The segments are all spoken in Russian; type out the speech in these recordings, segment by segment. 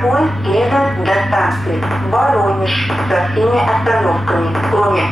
Электропоезд следует до станции Воронеж со всеми остановками, кроме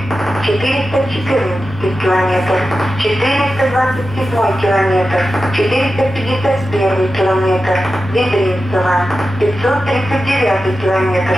414 километр, 427 километр, 451 километр, Ведринцево, 539 километр.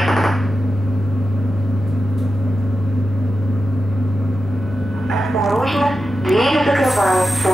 Осторожно, двери закрываются.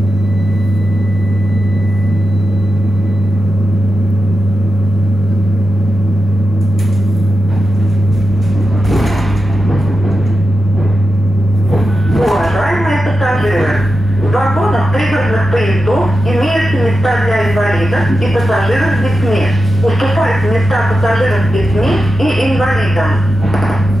инвалидов и пассажиров с детьми. Уступают места пассажиров с детьми и инвалидам.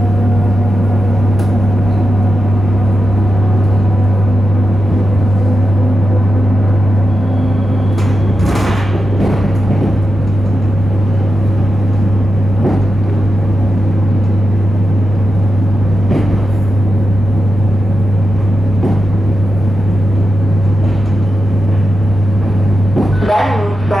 минута.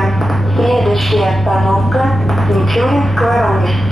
Следующая остановка Мичуринск-Воронеж.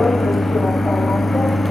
我也没去过黄龙洞